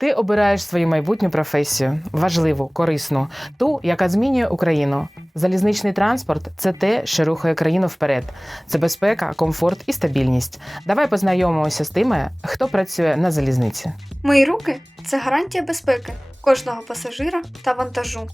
Ти обираєш свою майбутню професію, важливу, корисну, ту, яка змінює Україну. Залізничний транспорт це те, що рухає країну вперед. Це безпека, комфорт і стабільність. Давай познайомимося з тими, хто працює на залізниці. Мої руки це гарантія безпеки кожного пасажира та вантажу.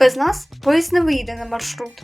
Без нас поїзд не виїде на маршрут.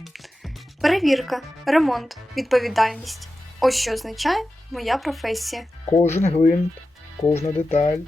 Перевірка, ремонт, відповідальність. Ось що означає моя професія. Кожен гвинт, кожна деталь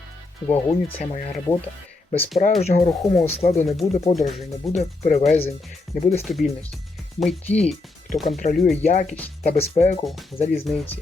у вагоні це моя робота. Без справжнього рухомого складу не буде подорожей, не буде перевезень, не буде стабільності. Ми ті, хто контролює якість та безпеку залізниці.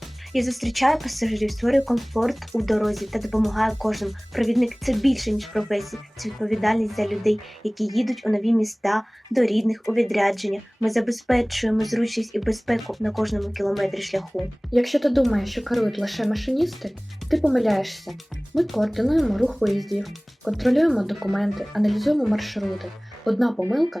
І зустрічає пасажирів, створює комфорт у дорозі та допомагає кожному. Провідник це більше ніж професія, це відповідальність за людей, які їдуть у нові міста, до рідних у відрядження. Ми забезпечуємо зручність і безпеку на кожному кілометрі шляху. Якщо ти думаєш, що керують лише машиністи, ти помиляєшся. Ми координуємо рух поїздів, контролюємо документи, аналізуємо маршрути. Одна помилка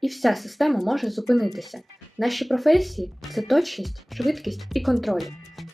і вся система може зупинитися. Наші професії це точність, швидкість і контроль.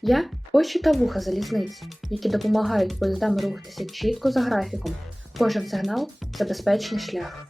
Я очі та вуха залізниці, які допомагають поїздам рухатися чітко за графіком. Кожен сигнал це безпечний шлях.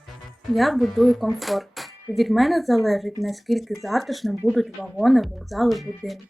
Я будую комфорт. Від мене залежить, наскільки затишним будуть вагони, вокзали, будинки.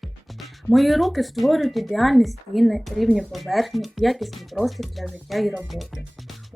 Мої руки створюють ідеальні стіни, рівні поверхні, якісний простір для життя і роботи.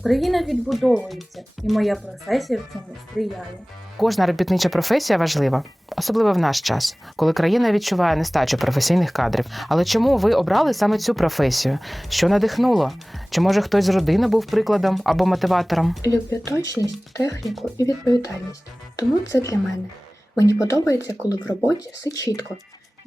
Україна відбудовується, і моя професія в цьому сприяє. Кожна робітнича професія важлива, особливо в наш час, коли країна відчуває нестачу професійних кадрів. Але чому ви обрали саме цю професію? Що надихнуло? Чи може хтось з родини був прикладом або мотиватором? Люблю точність, техніку і відповідальність. Тому це для мене. Мені подобається, коли в роботі все чітко.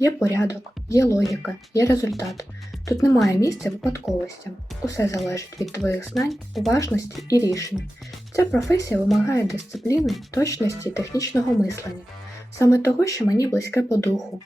Є порядок, є логіка, є результат. Тут немає місця випадковостям. Усе залежить від твоїх знань, уважності і рішень. Ця професія вимагає дисципліни, точності і технічного мислення, саме того, що мені близьке по духу.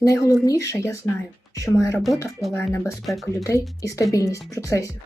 І найголовніше, я знаю, що моя робота впливає на безпеку людей і стабільність процесів,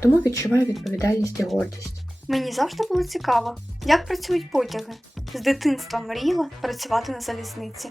тому відчуваю відповідальність і гордість. Мені завжди було цікаво, як працюють потяги. З дитинства мріяла працювати на залізниці.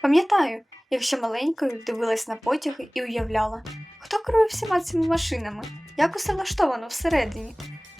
Пам'ятаю, як ще маленькою дивилась на потяги і уявляла, хто керує всіма цими машинами, як усе влаштовано всередині.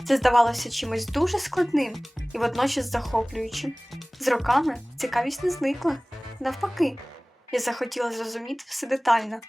Це здавалося чимось дуже складним і водночас захоплюючим. З роками цікавість не зникла. Навпаки, я захотіла зрозуміти все детально,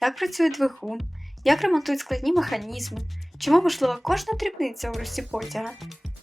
як працює двигун, як ремонтують складні механізми, чому важлива кожна дрібниця у русі потяга.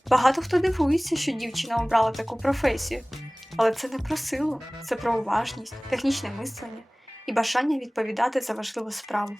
Багато хто дивується, що дівчина обрала таку професію, але це не про силу, це про уважність, технічне мислення і бажання відповідати за важливу справу.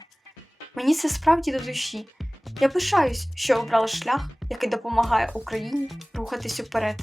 Мені це справді до душі. Я пишаюсь, що обрала шлях, який допомагає Україні рухатись уперед,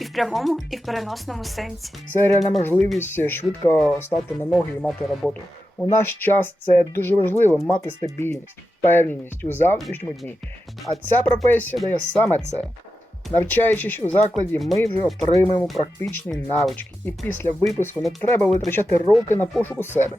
і в прямому, і в переносному сенсі. Це реальна можливість швидко стати на ноги і мати роботу. У наш час це дуже важливо мати стабільність, впевненість у завтрашньому дні. А ця професія дає саме це. Навчаючись у закладі, ми вже отримуємо практичні навички, і після випуску не треба витрачати роки на пошуку себе.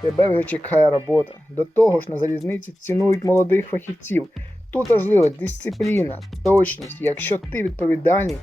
Тебе вже чекає робота. До того ж, на залізниці цінують молодих фахівців. Тут важлива дисципліна, точність. Якщо ти відповідальний,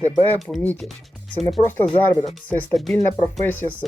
тебе помітять. Це не просто заробіток, це стабільна професія з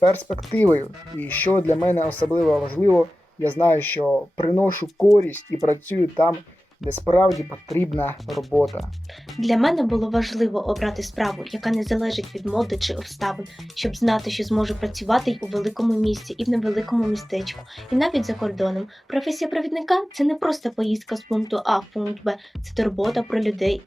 перспективою. І що для мене особливо важливо, я знаю, що приношу користь і працюю там, де справді потрібна робота. Для мене було важливо обрати справу, яка не залежить від моди чи обставин, щоб знати, що зможу працювати й у великому місті, і в невеликому містечку, і навіть за кордоном. Професія провідника це не просто поїздка з пункту А в пункт Б, це турбота про людей,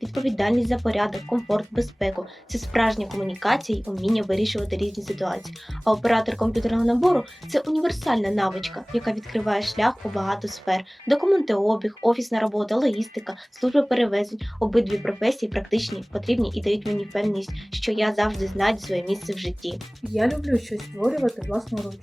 відповідальність за порядок, комфорт, безпеку. Це справжня комунікація й уміння вирішувати різні ситуації. А оператор комп'ютерного набору це універсальна навичка, яка відкриває шлях у багато сфер: документообіг, офісна робота, логістика, служба перевезень. Обидві професії практичні, потрібні і дають мені впевненість, що я завжди знайду своє місце в житті. Я люблю щось створювати власноруч,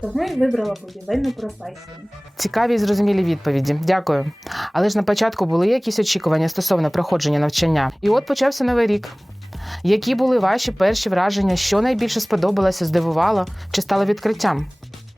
тому і вибрала будівельну професію. Цікаві і зрозумілі відповіді. Дякую. Але ж на початку були якісь очікування стосовно проходження навчання. І от почався новий рік. Які були ваші перші враження, що найбільше сподобалося, здивувало чи стало відкриттям?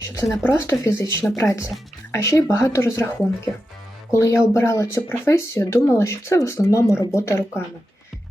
що це не просто фізична праця, а ще й багато розрахунків. Коли я обирала цю професію, думала, що це в основному робота руками.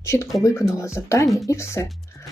Чітко виконала завдання і все.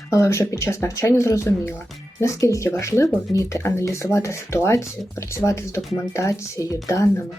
Але вже під час навчання зрозуміла, наскільки важливо вміти аналізувати ситуацію, працювати з документацією, даними,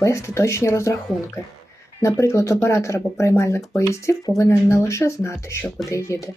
вести точні розрахунки. Наприклад, оператор або приймальник поїздів повинен не лише знати, що куди їде,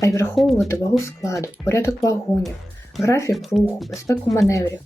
а й враховувати вагу складу, порядок вагонів, графік руху, безпеку маневрів.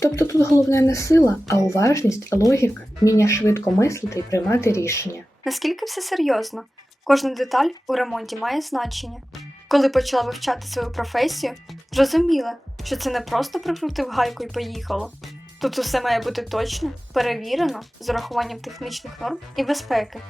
Тобто тут головне не сила, а уважність, логіка, вміння швидко мислити і приймати рішення. Наскільки все серйозно? Кожна деталь у ремонті має значення. Коли почала вивчати свою професію, зрозуміла, що це не просто прикрутив гайку і поїхало. Тут усе має бути точно, перевірено з урахуванням технічних норм і безпеки.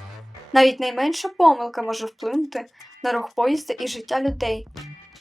Навіть найменша помилка може вплинути на рух поїзда і життя людей.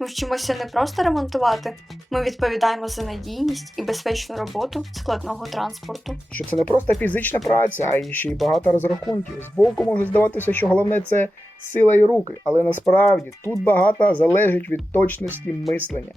Ми вчимося не просто ремонтувати, ми відповідаємо за надійність і безпечну роботу складного транспорту. Що це не просто фізична праця, а й ще й багато розрахунків. Збоку може здаватися, що головне це сила і руки, але насправді тут багато залежить від точності мислення.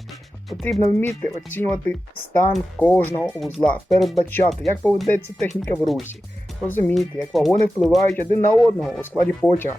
Потрібно вміти оцінювати стан кожного вузла, передбачати, як поведеться техніка в русі, розуміти, як вагони впливають один на одного у складі потяга.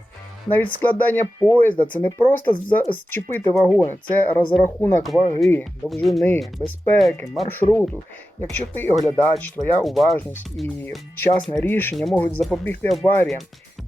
Навіть складання поїзда це не просто зчепити вагони, це розрахунок ваги, довжини, безпеки, маршруту. Якщо ти оглядач, твоя уважність і вчасне рішення можуть запобігти аваріям.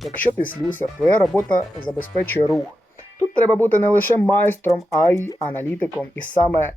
Якщо ти слюсар, твоя робота забезпечує рух. Тут треба бути не лише майстром, а й аналітиком. І саме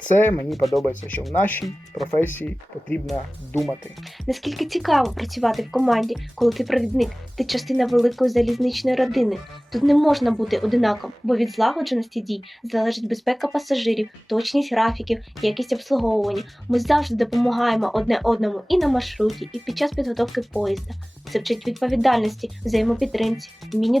це мені подобається, що в нашій професії потрібно думати. Наскільки цікаво працювати в команді, коли ти провідник, ти частина великої залізничної родини. Тут не можна бути одинаковим, бо від злагодженості дій залежить безпека пасажирів, точність графіків, якість обслуговування. Ми завжди допомагаємо одне одному і на маршруті, і під час підготовки поїзда. Це вчить відповідальності, взаємопідтримці, вміння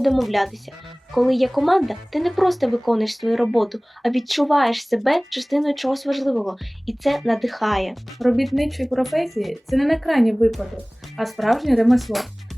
домовлятися. Коли є команда, ти не просто виконуєш свою роботу, а відчуваєш себе частиною чогось важливого, і це надихає. Робітничої професії це не на крайній випадок, а справжнє ремесло.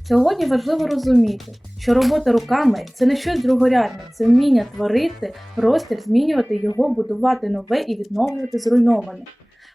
Сьогодні важливо розуміти, що робота руками це не щось другорядне, це вміння творити, простір, змінювати його, будувати нове і відновлювати зруйноване.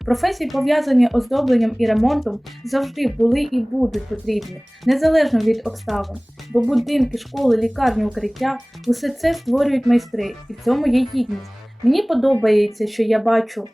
Професії, пов'язані оздобленням і ремонтом, завжди були і будуть потрібні, незалежно від обставин, бо будинки, школи, лікарні, укриття усе це створюють майстри, і в цьому є гідність. Мені подобається, що я бачу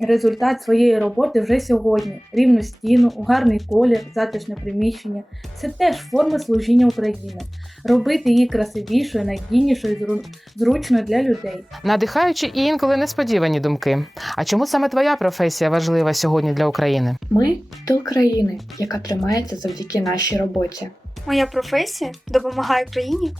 результат своєї роботи вже сьогодні: рівну стіну, гарний колір, затишне приміщення. Це теж форма служіння України. Робити її красивішою, надійнішою, зру- зручною для людей. Надихаючі і інколи несподівані думки. А чому саме твоя професія важлива сьогодні для України? Ми тил країни, яка тримається завдяки нашій роботі. Моя професія допомагає країні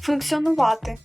функціонувати.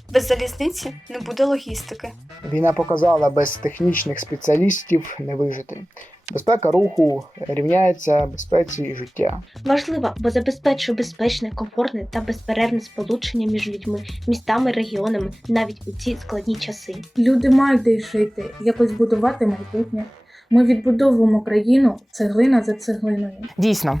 Без залізниці не буде логістики. Війна показала, без технічних спеціалістів не вижити. Безпека руху рівняється безпеці і життя. Важлива, бо забезпечує безпечне, комфортне та безперервне сполучення між людьми, містами, регіонами навіть у ці складні часи. Люди мають де жити, якось будувати майбутнє. Ми відбудовуємо країну цеглина за цеглиною. Дійсно,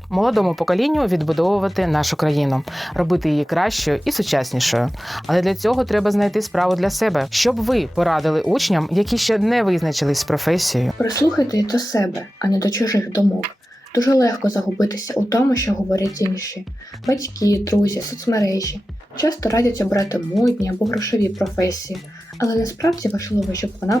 молодому поколінню відбудовувати нашу країну, робити її кращою і сучаснішою. Але для цього треба знайти справу для себе, щоб ви порадили учням, які ще не визначились з професією. Прислухайтесь до себе, а не до чужих думок. Дуже легко загубитися у тому, що говорять інші: батьки, друзі, соцмережі. Часто радять обрати модні або грошові професії, але насправді важливо, щоб вона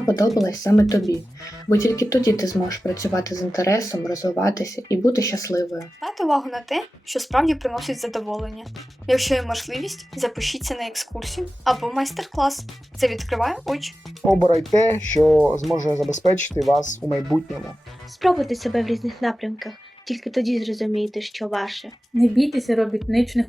подобалась саме тобі, бо тільки тоді ти зможеш працювати з інтересом, розвиватися і бути щасливою. Дайте увагу на те, що справді приносить задоволення. Якщо є можливість, запишіться на екскурсію або майстер-клас. Це відкриває очі. Обирай те, що зможе забезпечити вас у майбутньому. Спробуйте себе в різних напрямках, тільки тоді зрозумієте, що ваше. Не бійтеся робітничних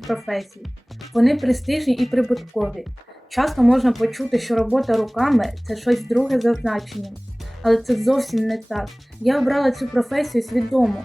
професій. Вони престижні і прибуткові. Часто можна почути, що робота руками це щось друге за значенням. Але це зовсім не так. Я обрала цю професію свідомо.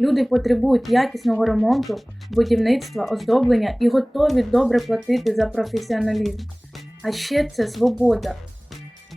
Люди потребують якісного ремонту, будівництва, оздоблення і готові добре платити за професіоналізм. А ще це свобода.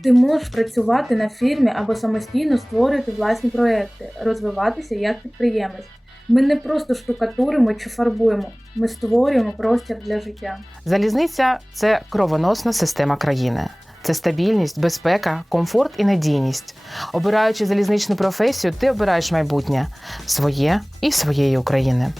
Ти можеш працювати на фірмі або самостійно створювати власні проекти, розвиватися як підприємець. Ми не просто штукатуримо чи фарбуємо, ми створюємо простір для життя. Залізниця це кровоносна система країни. Це стабільність, безпека, комфорт і надійність. Обираючи залізничну професію, ти обираєш майбутнє своє і своєї України.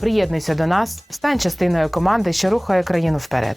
Приєднуйся до нас, стань частиною команди, що рухає країну вперед.